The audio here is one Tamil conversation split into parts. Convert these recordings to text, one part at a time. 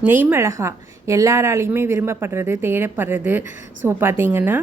நெய் மிளகா எல்லாராலையுமே விரும்பப்படுறது தேடப்படுறது. ஸோ பார்த்தீங்கன்னா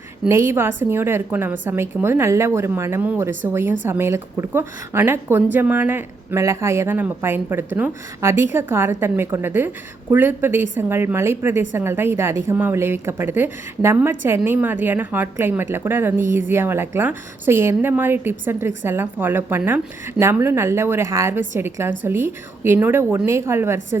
நெய் வாசனையோடு இருக்கும் நம்ம சமைக்கும் போது நல்ல ஒரு மனமும் ஒரு சுவையும் சமையலுக்கு கொடுக்கும். ஆனால் கொஞ்சமான மிளகாயை தான் நம்ம பயன்படுத்தணும். அதிக காரத்தன்மை கொண்டது குளிர் பிரதேசங்கள் மலை பிரதேசங்கள் தான் இது அதிகமாக விளைவிக்கப்படுது. நம்ம சென்னை மாதிரியான ஹாட் கிளைமேட்டில் கூட அதை வந்து ஈஸியாக வளர்க்கலாம். ஸோ எந்த மாதிரி டிப்ஸ் அண்ட் ட்ரிக்ஸ் எல்லாம் ஃபாலோ பண்ணால் நம்மளும் நல்ல ஒரு ஹேர்வெஸ்ட் எடுக்கலாம்னு சொல்லி என்னோட ஒன்னே கால் வருஷ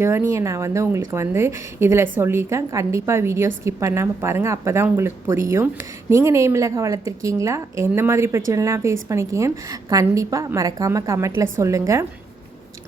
ஜேர்னியை நான் வந்து உங்களுக்கு வந்து இதில் சொல்லியிருக்கேன். கண்டிப்பாக வீடியோ ஸ்கிப் பண்ணாமல் பாருங்கள் அப்போ தான் உங்களுக்கு புரியும். நீங்கள் நெய் மிளகாய் வளர்த்துருக்கீங்களா? எந்த மாதிரி பிரச்சனைலாம் ஃபேஸ் பண்ணிக்கிங்கன்னு கண்டிப்பாக மறக்காமல் கமெண்ட்டில் சொல்லுங்கள்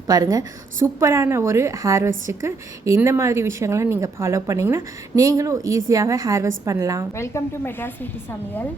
பாருங்கள் சூப்பரான ஒரு ஹேர்வெஸ்ட்டுக்கு இந்த மாதிரி விஷயங்களை நீங்கள் ஃபாலோ பண்ணிங்கன்னா நீங்களும் ஈஸியாகவே ஹேர்வெஸ்ட் பண்ணலாம். வெல்கம் டு மெட்ராஸ் வீட்டு சமையல்.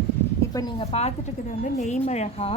இப்போ நீங்கள் பார்த்துட்டு இருக்கிறது வந்து நெய்மிளகா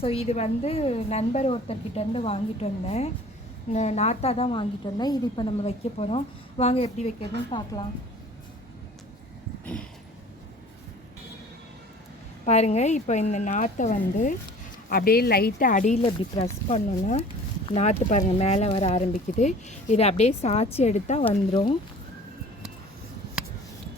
ஸோ இது வந்து நண்பர் ஒருத்தர்கிட்டேருந்து வாங்கிட்டு வந்தேன். நாத்தா தான் வாங்கிட்டு வந்தேன். இது இப்போ நம்ம வைக்க போகிறோம் வாங்க எப்படி வைக்கிறதுன்னு பார்க்கலாம். பாருங்கள் இப்போ இந்த நாத்தை வந்து அப்படியே லைட்டாக அடியில் இப்படி ப்ரெஸ் பண்ணோன்னா நாற்று பாருங்கள் மேலே வர ஆரம்பிக்குது. இது அப்படியே சாய்ச்சி எடுத்தால் வந்துடும்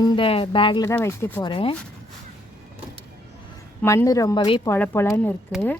இந்த பேக்கில் தான் வைக்க போகிறேன் மண் ரொம்பவே பொல பொலன்னு இருக்குது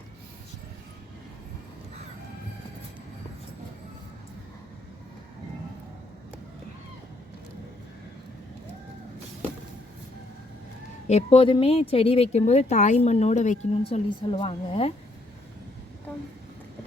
எப்போதுமே செடி வைக்கும்போது தாய் மண்ணோடு வைக்கணும்னு சொல்லி சொல்லுவாங்க.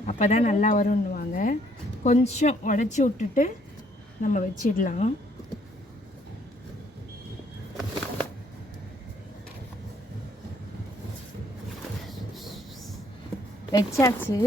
அப்போ தான் நல்லா வரும்னுவாங்க. கொஞ்சம் உடச்சி விட்டுட்டு நம்ம வச்சிடலாம். வச்சாச்சு.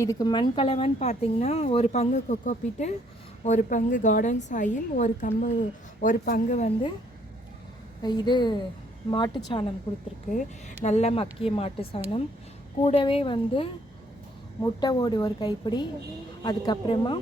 இதுக்கு மண் கலவைன்னு பார்த்தீங்கன்னா ஒரு பங்கு கொக்கோ பீட்டு ஒரு பங்கு கார்டன் சாயில் ஒரு கம்பு ஒரு பங்கு வந்து இது மாட்டு சாணம் கொடுத்துருக்கு. நல்ல மக்கிய மாட்டு சாணம் கூடவே வந்து முட்டை ஓடு ஒரு கைப்பிடி அதுக்கப்புறமா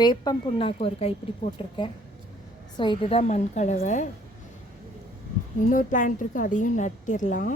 வேப்பம் புண்ணாக்கு ஒரு கைப்பிடி போட்டிருக்கேன். ஸோ இதுதான் மண் கலவை இன்னொரு பிளான்ட் இருக்குது அதையும் நட்டிடலாம்.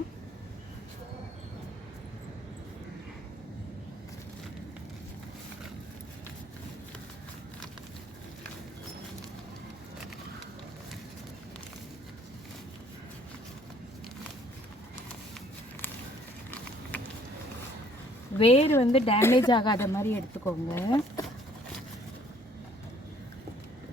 வேர் வந்து டேமேஜ் ஆகாத மாதிரி எடுத்துக்கோங்க.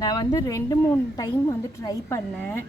நான் வந்து ரெண்டு மூணு டைம் வந்து ட்ரை பண்ணேன்.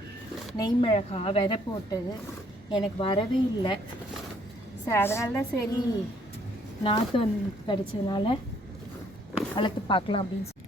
நெய் மிளகா விதை போட்டு. எனக்கு வரவே இல்லை. சரி அதனால தான் சரி நாற்று வந்து கிடச்சதுனால வளர்த்து பார்க்கலாம் அப்படின்னு சொல்லி.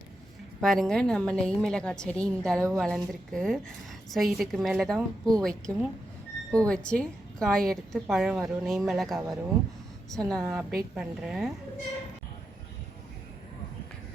பாருங்கள் நம்ம நெய் மிளகாய் செடி இந்த அளவு வளர்ந்துருக்கு. ஸோ இதுக்கு மேலே தான் பூ வைக்கும். பூ வச்சு காய் எடுத்து பழம் வரும் நெய் மிளகாய் வரும். ஸோ நான் அப்டேட் பண்ணுறேன்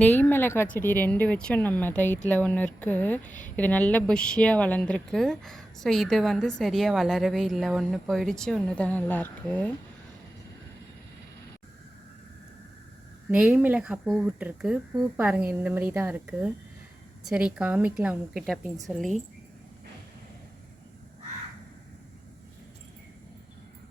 நெய் மிளகாய் செடி ரெண்டு வச்சும் நம்ம தைட்டில் ஒன்று இருக்குது இது நல்ல புஷ்ஷியாக வளர்ந்துருக்கு. ஸோ இது வந்து சரியாக வளரவே இல்லை. ஒன்று போயிடுச்சு ஒன்று தான் நல்லாயிருக்கு நெய் மிளகாய் பூ விட்டுருக்கு. பூ பாருங்கள் இந்த மாதிரி தான் இருக்குது சரி காமிக்கலாம் உங்ககிட்ட அப்படின்னு சொல்லி.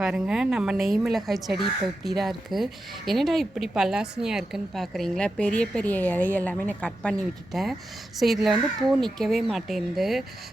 பாருங்கள் நம்ம நெய் மிளகாய் செடி இப்போ இப்படி தான் இருக்குது என்னடா இப்படி பல்லாசனியாக இருக்குன்னு பார்க்குறீங்களா பெரிய பெரிய இலை எல்லாமே நான் கட் பண்ணி விட்டுட்டேன். ஸோ இதில் வந்து பூ நிற்கவே மாட்டேங்குது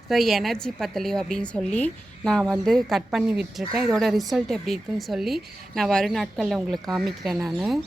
ஸோ எனர்ஜி பத்தலையோ அப்படின்னு சொல்லி நான் வந்து கட் பண்ணி விட்டுருக்கேன். இதோட ரிசல்ட் எப்படி இருக்குன்னு சொல்லி நான் வரும் நாட்களில் உங்களுக்கு காமிக்கிறேன் நான்.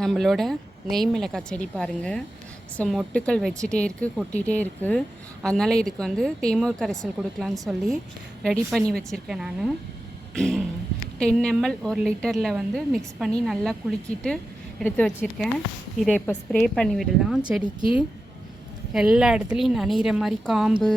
நம்மளோட நெய் மிளகாய் செடி பாருங்கள் ஸோ மொட்டுக்கள் வச்சுட்டே இருக்குது கொட்டிகிட்டே இருக்குது அதனால் இதுக்கு வந்து தேமூர் கரைசல் கொடுக்கலான்னு சொல்லி ரெடி பண்ணி வச்சுருக்கேன் நான். டென் எம்எல் ஒரு லிட்டரில் வந்து மிக்ஸ் பண்ணி நல்லா குலுக்கிட்டு எடுத்து வச்சுருக்கேன். இதை இப்போ ஸ்ப்ரே பண்ணி விடலாம் செடிக்கு. எல்லா இடத்துலையும் நனைகிற மாதிரி காம்பு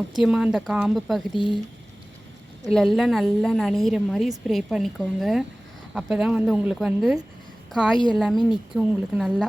முக்கியமாக அந்த காம்பு பகுதி இதெல்லாம் நல்லா நனைகிற மாதிரி ஸ்ப்ரே பண்ணிக்கோங்க. அப்போ தான் வந்து உங்களுக்கு வந்து காய் எல்லாமே நிற்கும் உங்களுக்கு நல்லா.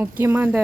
முக்கியமாக அந்த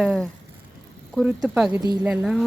குருத்து பகுதியிலலாம்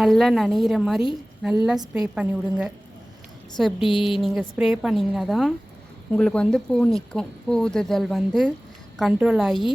நல்லா நனைகிற மாதிரி நல்லா ஸ்ப்ரே பண்ணி விடுங்க. ஸோ இப்படி நீங்கள் ஸ்ப்ரே பண்ணிங்கன்னா தான் உங்களுக்கு வந்து பூ நிற்கும் பூ உதுதல் வந்து கண்ட்ரோல் ஆகி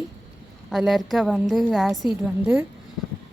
அதில் இருக்க வந்து ஆசிட் வந்து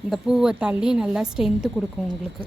இந்த பூவை தள்ளி நல்லா ஸ்ட்ரென்த்து கொடுக்கும் உங்களுக்கு.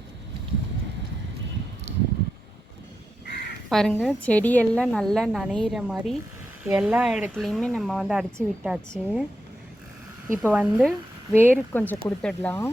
பாருங்கள் செடியெல்லாம் நல்லா நனையிற மாதிரி எல்லா இடத்துலையுமே நம்ம வந்து அடித்து விட்டாச்சு. இப்போ வந்து வேருக்கு கொஞ்சம் கொடுத்துடலாம்.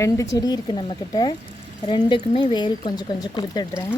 ரெண்டு செடி இருக்குது நம்மக்கிட்ட ரெண்டுக்குமே வேருக்கு கொஞ்சம் கொஞ்சம் கொடுத்துட்றேன்.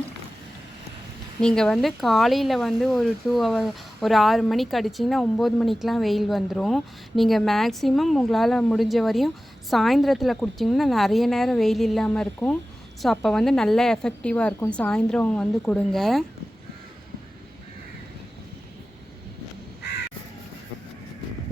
நீங்கள் வந்து காலையில் வந்து ஒரு டூ ஹவர் ஒரு ஆறு மணிக்கு அடிச்சிங்கன்னா ஒம்பது மணிக்கெலாம் வெயில் வந்துடும் நீங்கள் மேக்ஸிமம் உங்களால் முடிஞ்ச வரையும் சாயந்தரத்தில் கொடுத்தீங்கன்னா நிறைய நேரம் வெயில் இல்லாமல் இருக்கும். ஸோ அப்போ வந்து நல்ல எஃபெக்டிவாக இருக்கும். சாயந்தரம் வந்து கொடுங்க.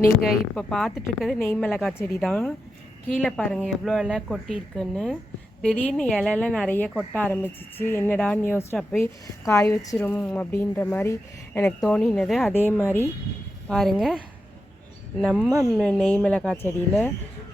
நீங்கள் இப்போ பார்த்துட்ருக்கிறது நெய்மிளகாய் நெய் மிளகாய் செடி தான் கீழே பாருங்கள் எவ்வளோ இலை கொட்டியிருக்குன்னு. திடீர்னு இலையெல்லாம் நிறைய கொட்ட ஆரம்பிச்சிச்சு. என்னடான்னு யோசிச்சு அப்போயே காய் வச்சிரும் அப்படின்ற மாதிரி எனக்கு தோணினது. அதே மாதிரி பாருங்கள் நம்ம நெய் மிளகாய் செடியில்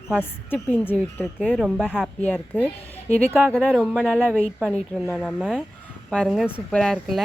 ஃபஸ்ட்டு பிஞ்சு விட்டுருக்கு. ரொம்ப ஹாப்பியாக இருக்குது இதுக்காக தான் ரொம்ப நாளாக வெயிட் பண்ணிகிட்டு இருந்தோம் நம்ம. பாருங்கள் சூப்பராக இருக்குல்ல?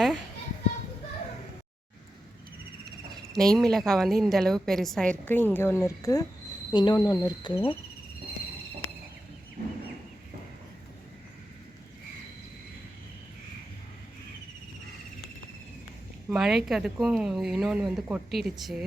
நெய் மிளகாய் வந்து இந்த அளவு பெருசாக இருக்குது இங்கே ஒன்று இருக்குது இன்னொன்று ஒன்று இருக்குது மழைக்கு அதுக்கும் இன்னொன்று வந்து கொட்டிடுச்சு.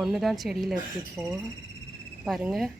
ஒன்று தான் செடியில் இருக்கு இப்போது பாருங்கள்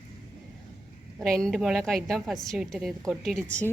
ரெண்டு மிளகாய் தான் ஃபஸ்ட்டு விட்டது. இது கொட்டிடுச்சு.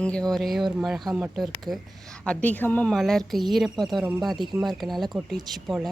இங்கே ஒரே ஒரு மிளகாய் மட்டும் இருக்குது அதிகமாக மழை இருக்குது ஈரப்பதம் ரொம்ப அதிகமாக இருக்கனால கொட்டிடுச்சு போல்.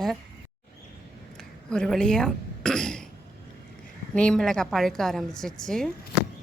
ஒரு வழியாக நெய் மிளகாய் பழுக்க ஆரம்பிச்சிச்சு.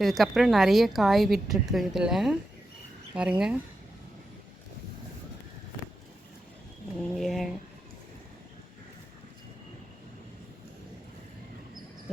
இதுக்கப்புறம் நிறைய காய் விட்டுருக்கு இதில். பாருங்கள் இங்கே.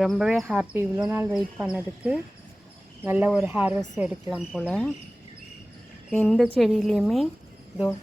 ரொம்பவே ஹாப்பி இவ்வளோ நாள் வெயிட் பண்ணதுக்கு. நல்ல ஒரு ஹார்வெஸ்ட் எடுக்கலாம் போல். இந்த செடியிலையுமே இதோ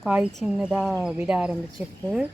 காய் சின்னதாக விட ஆரம்பிச்சிருக்கு.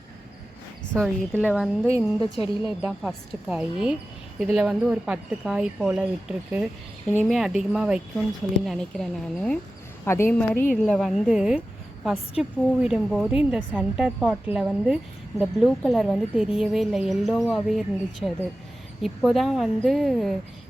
ஸோ இதில் வந்து இந்த செடியில் இதுதான் ஃபஸ்ட்டு காய். இதில் வந்து ஒரு பத்து காய் போல் விட்டுருக்கு. இனிமேல் அதிகமாக வைக்கும்னு சொல்லி நினைக்கிறேன் நான். அதே மாதிரி இதில் வந்து ஃபஸ்ட்டு பூ விடும்போது இந்த சென்டர் பாட்டில் வந்து இந்த ப்ளூ கலர் வந்து தெரியவே இல்லை. எல்லோவாகவே இருந்துச்சு அது. இப்போ தான் வந்து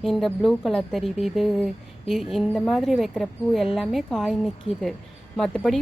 இந்த ப்ளூ கலர் தெரியுது. இது இ- இந்த மாதிரி வைக்கிற பூ எல்லாமே காய் நிற்கிது மற்றபடி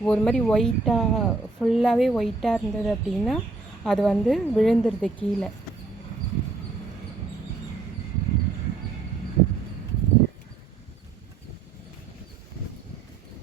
ஒரு மாதிரி ஒயிட்டாக ஃபுல்லாகவே ஒயிட்டாக இருந்தது அப்படின்னா அது வந்து விழுந்துருது கீழே.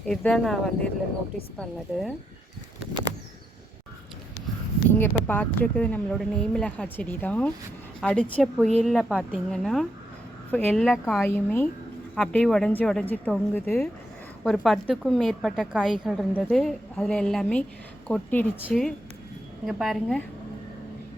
இதுதான் நான் வந்து இதில் நோட்டீஸ் பண்ணது. இங்கே இப்போ பார்த்துருக்குறது நம்மளோட நெய்மிளகாய் செடி தான் அடித்த புயலில் பார்த்தீங்கன்னா ஃபு- எல்லா காயுமே அப்படியே உடஞ்சி உடஞ்சி தொங்குது. ஒரு பத்துக்கும் மேற்பட்ட காய்கள் இருந்தது. அதில் எல்லாமே கொட்டிடுச்சு. இங்கே பாருங்கள்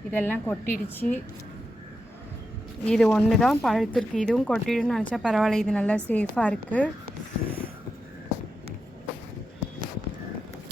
இதெல்லாம் கொட்டிடுச்சு. இது ஒன்று தான் பழுத்திருக்கு. இதுவும் கொட்டிடும்னு நினச்சா பரவாயில்ல. இது நல்லா சேஃபாக இருக்குது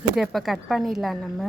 இதை இப்போ கட் பண்ணிடலாம் நம்ம.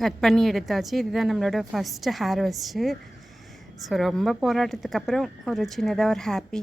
கட் பண்ணி எடுத்தாச்சு. இதுதான் நம்மளோட ஃபஸ்ட்டு ஹேர்வெஸ்ட்டு ஸோ ரொம்ப போராட்டத்துக்கு அப்புறம் ஒரு சின்னதாக ஒரு ஹாப்பி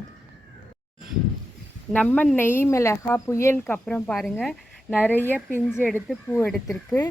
நம்ம நெய் மிளகா புயலுக்கு அப்புறம் பாருங்கள் நிறைய பிஞ்சு எடுத்து பூ எடுத்திருக்கு.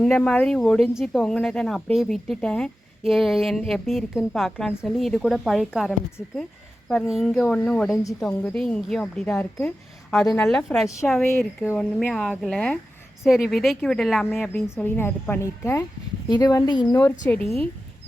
இந்த மாதிரி ஒடிஞ்சு தொங்குனதை நான் அப்படியே விட்டுட்டேன். ஏ என் எப்படி இருக்குன்னு பார்க்கலான்னு சொல்லி இது கூட பழுக்க ஆரம்பிச்சிருக்கு. பாருங்கள் இங்கே ஒன்று உடஞ்சி தொங்குது இங்கேயும் அப்படி தான் இருக்குது அது நல்லா ஃப்ரெஷ்ஷாகவே இருக்குது ஒன்றுமே ஆகலை. சரி விதைக்கு விடலாமே அப்படின்னு சொல்லி நான் இது பண்ணியிருக்கேன். இது வந்து இன்னொரு செடி.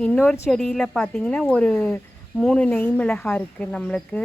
இன்னொரு செடியில் பார்த்தீங்கன்னா ஒரு மூணு நெய் மிளகாய் இருக்குது நம்மளுக்கு.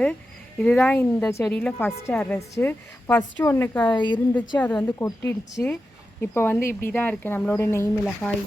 இதுதான் இந்த செடியில் ஃபஸ்ட்டு அரெஸ்ட்டு ஃபஸ்ட்டு ஒன்று இருந்துச்சு அது வந்து கொட்டிடுச்சு. இப்போ வந்து இப்படி தான் இருக்குது நம்மளோட நெய் மிளகாய்.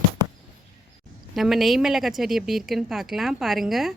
நம்ம நெய் மிளகாய் செடி எப்படி இருக்குன்னு பார்க்கலாம். பாருங்கள்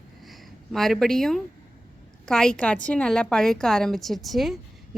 மறுபடியும் காய் காய்ச்சி நல்லா பழுக்க ஆரம்பிச்சிருச்சு.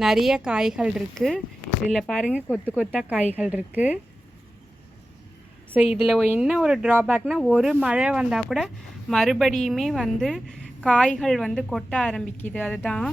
நிறைய காய்கள் இருக்குது இதில் பாருங்கள் கொத்து கொத்தாக காய்கள் இருக்குது ஸோ இதில் என்ன ஒரு ட்ராபேக்னால் ஒரு மழை வந்தால் கூட மறுபடியுமே வந்து காய்கள் வந்து கொட்ட ஆரம்பிக்குது. அதுதான்.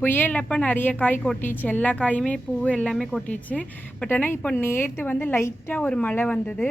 புயல் அப்போ நிறைய காய் கொட்டிச்சு. எல்லா காயுமே பூ எல்லாமே கொட்டிச்சு. பட் ஆனால் இப்போ நேற்று வந்து லைட்டாக ஒரு மழை வந்தது.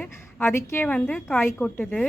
அதுக்கே வந்து காய் கொட்டுது.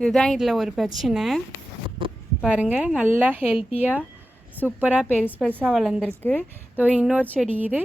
இதுதான் இதில் ஒரு பிரச்சனை. பாருங்கள் நல்லா ஹெல்த்தியாக சூப்பராக பெருசு பெருசாக வளர்ந்துருக்கு. ஸோ இன்னொரு செடி இது.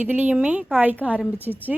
இதுலேயுமே காய்க்க ஆரம்பிச்சிச்சு.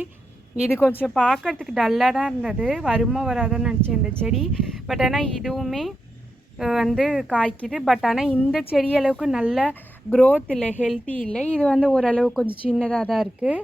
இது கொஞ்சம் பார்க்கறதுக்கு டல்லாக தான் இருந்தது. வருமோ வராதோன்னு நினச்சேன் இந்த செடி. பட் ஆனால் இதுவுமே வந்து காய்க்குது. பட் ஆனால் இந்த செடி அளவுக்கு நல்ல க்ரோத் இல்லை ஹெல்த்தி இல்லை. இது வந்து ஓரளவு கொஞ்சம் சின்னதாக தான் இருக்குது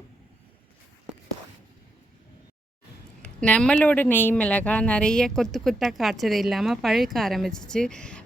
நம்மளோட நெய் மிளகாய் நிறைய கொத்து கொத்தாக காய்ச்சது இல்லாமல் பழுக்க ஆரம்பிச்சிச்சு.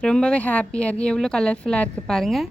ரொம்பவே ஹாப்பியாக இருக்குது எவ்வளோ கலர்ஃபுல்லாக இருக்குது பாருங்கள்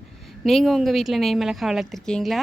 நீங்கள் உங்கள் வீட்டில் நெய் மிளகாய் வளர்த்துருக்கீங்களா?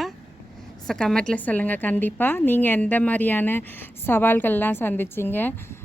ஸோ கமெண்ட்டில் சொல்லுங்கள் கண்டிப்பாக நீங்கள் எந்த மாதிரியான சவால்கள்லாம் சந்திச்சிங்க?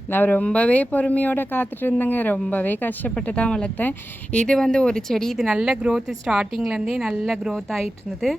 நான் ரொம்பவே பொறுமையோடு காத்துட்டு இருந்தேங்க ரொம்பவே கஷ்டப்பட்டு தான் வளர்த்தேன். இது வந்து ஒரு செடி. இது நல்ல க்ரோத்து ஸ்டார்டிங்லேருந்தே நல்ல க்ரோத் ஆகிட்டு இருந்தது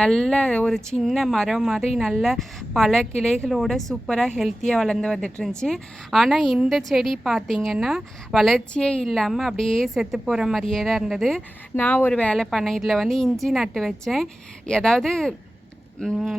நல்ல ஒரு சின்ன மரம் மாதிரி நல்ல பல கிளைகளோட சூப்பராக ஹெல்த்தியாக வளர்ந்து வந்துட்டு இருந்துச்சு ஆனால் இந்த செடி பார்த்திங்கன்னா வளர்ச்சியே இல்லாமல் அப்படியே செத்து போகிற மாதிரியே தான் இருந்தது. நான் ஒரு வேலை பண்ணேன் இதில் வந்து இஞ்சி நட்டு வச்சேன். ஏதாவது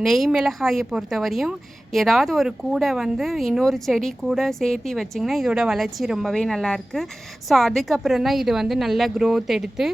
நெய் மிளகாயை பொறுத்தவரையும் ஏதாவது ஒரு கூடை வந்து இன்னொரு செடி கூட சேர்த்தி வச்சிங்கன்னா இதோட வளர்ச்சி ரொம்பவே நல்லாயிருக்கு. ஸோ அதுக்கப்புறம் தான் இது வந்து நல்லா க்ரோத் எடுத்து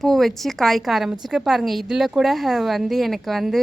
பூ வச்சு காய்க்க ஆரம்பிச்சிருக்கு. பாருங்கள் இதில் கூட வந்து எனக்கு வந்து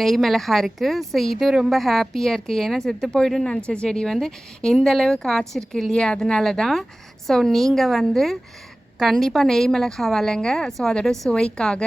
நெய் மிளகா இருக்குது ஸோ இது ரொம்ப ஹாப்பியாக இருக்குது ஏன்னா செத்து போயிடும்னு நினச்ச செடி வந்து இந்த அளவு காய்ச்சிருக்கு இல்லையா? அதனால தான். ஸோ நீங்கள் வந்து கண்டிப்பாக நெய் மிளகா வளங்க. ஸோ அதோட சுவைக்காக.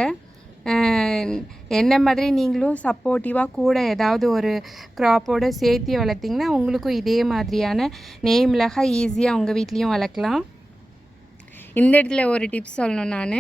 என்ன மாதிரி நீங்களும் சப்போர்ட்டிவாக கூட ஏதாவது ஒரு க்ராப்போடு சேர்த்து வளர்த்திங்கன்னா உங்களுக்கும் இதே மாதிரியான நெய் மிளகாய் ஈஸியாக உங்கள் வீட்லேயும் வளர்க்கலாம். இந்த இடத்துல ஒரு டிப்ஸ் சொல்லணும் நான்.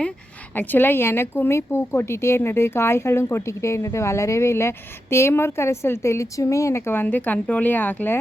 ஆக்சுவலாக எனக்குமே பூ கொட்டிகிட்டே இருந்தது காய்களும் கொட்டிக்கிட்டே இருந்தது வளரவே இல்லை. தேமர் கரைசல் தெளிச்சுமே எனக்கு வந்து கண்ட்ரோலே ஆகலை.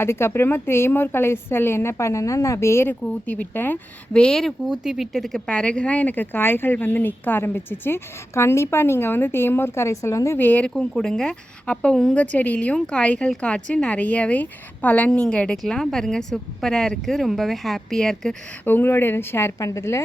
அதுக்கப்புறமா தேமோர் கலைசல் என்ன பண்ணேன்னா நான் வேறு ஊற்றி விட்டேன். வேறு ஊற்றி விட்டதுக்கு பிறகு தான் எனக்கு காய்கள் வந்து நிற்க ஆரம்பிச்சிச்சு. கண்டிப்பாக நீங்கள் வந்து தேமோர் கரைசல் வந்து வேருக்கும் கொடுங்க. அப்போ உங்கள் செடியிலையும் காய்கள் காய்ச்சி நிறையவே பலன் நீங்கள் எடுக்கலாம். பாருங்கள் சூப்பராக இருக்குது ரொம்பவே ஹாப்பியாக இருக்குது உங்களோட ஷேர் பண்ணுறதுல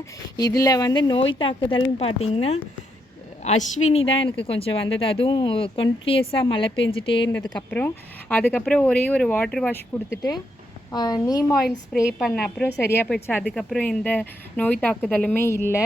இதில் வந்து நோய் தாக்குதல்னு பார்த்தீங்கன்னா அஸ்வினி தான் எனக்கு கொஞ்சம் வந்தது. அதுவும் கண்டினியூஸாக மழை பெஞ்சிட்டே இருந்ததுக்கப்புறம். அதுக்கப்புறம் ஒரே ஒரு வாட்டர் வாஷ் கொடுத்துட்டு நீம் ஆயில் ஸ்ப்ரே பண்ண அப்புறம் சரியாக போயிடுச்சு. அதுக்கப்புறம் எந்த நோய் தாக்குதலுமே இல்லை.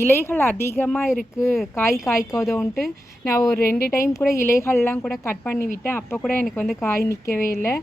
இலைகள் அதிகமாக இருக்குது காய் காய்க்காதோன்ட்டு நான் ஒரு ரெண்டு டைம் கூட இலைகள்லாம் கூட கட் பண்ணி விட்டேன். அப்போ கூட எனக்கு வந்து காய் நிற்கவே இல்லை.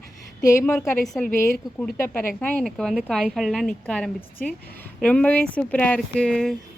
தேமர் கரைசல் வேருக்கு கொடுத்த பிறகு தான் எனக்கு வந்து காய்கள்லாம் நிற்க ஆரம்பிச்சிச்சு. ரொம்பவே சூப்பராக இருக்குது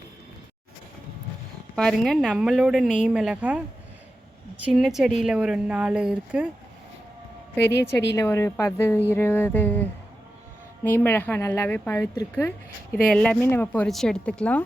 பாருங்கள் நம்மளோட நெய் மிளகா சின்ன செடியில் ஒரு நாலு இருக்குது பெரிய செடியில் ஒரு பத்து இருபது நெய் மிளகா நல்லாவே பழுத்திருக்கு. இதை எல்லாமே நம்ம பொறிச்சு எடுத்துக்கலாம்.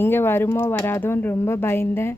எங்கே வருமோ வராதோன்னு ரொம்ப பயந்தேன்.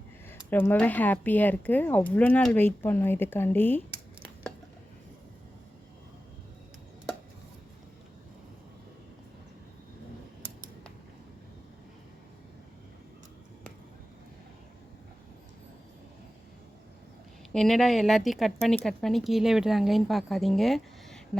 ரொம்பவே ஹாப்பியாக இருக்குது அவ்வளோ நாள் வெயிட் பண்ணோம் இதுக்காண்டி. என்னடா எல்லாத்தையும் கட் பண்ணி கட் பண்ணி கீழே விடுறாங்களேன்னு பார்க்காதீங்க.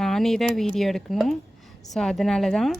நானே தான் வீடியோ எடுக்கணும். ஸோ அதனால தான்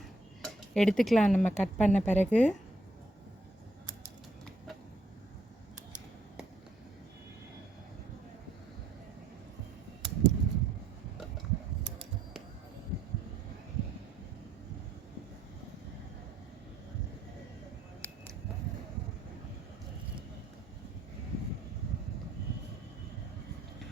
எடுத்துக்கலாம். நம்ம கட் பண்ண பிறகு.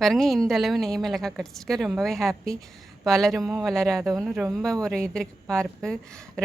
பாருங்கள் இந்த அளவு நெய் மிளகாய் கிடச்சிருக்கு. ரொம்பவே ஹாப்பி வளருமோ வளராதோன்னு ரொம்ப ஒரு எதிர்பார்ப்பு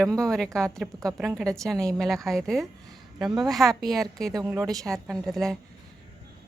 ரொம்ப ஒரு காத்திருப்புக்கு அப்புறம் கிடைச்ச நெய் மிளகாய் இது. ரொம்பவே ஹாப்பியாக இருக்குது இது உங்களோட ஷேர் பண்ணுறதுல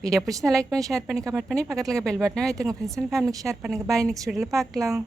வீடியோ பிடிச்சி லைக் பண்ணி ஷேர் பண்ணி கமெண்ட் பண்ணி பக்கத்தில் பெல் பட்டனை எடுத்துங்க ஃப்ரெண்ட்ஸ் அண்ட் ஃபேமிலிக்கு ஷேர் பண்ணுங்கள் பாய் நெக்ஸ்ட் வீடியோவில் பார்க்கலாம்.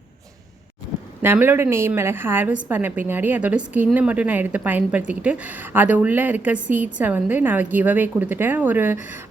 நம்மளோட நெய் மேலே ஹார்வெஸ்ட் பண்ண பின்னாடி அதோட ஸ்கின்னை மட்டும் நான் எடுத்து பயன்படுத்திக்கிட்டு அது உள்ளே இருக்க சீட்ஸை வந்து நான் கிவ்அவே கொடுத்துட்டேன். ஒரு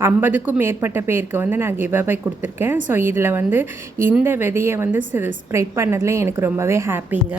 ஐம்பதுக்கும் மேற்பட்ட பேருக்கு வந்து நான் கிவ்அவே கொடுத்துருக்கேன். ஸோ இதில் வந்து இந்த விதையை வந்து ஸ்ப்ரெட் பண்ணதில் எனக்கு ரொம்பவே ஹாப்பிங்க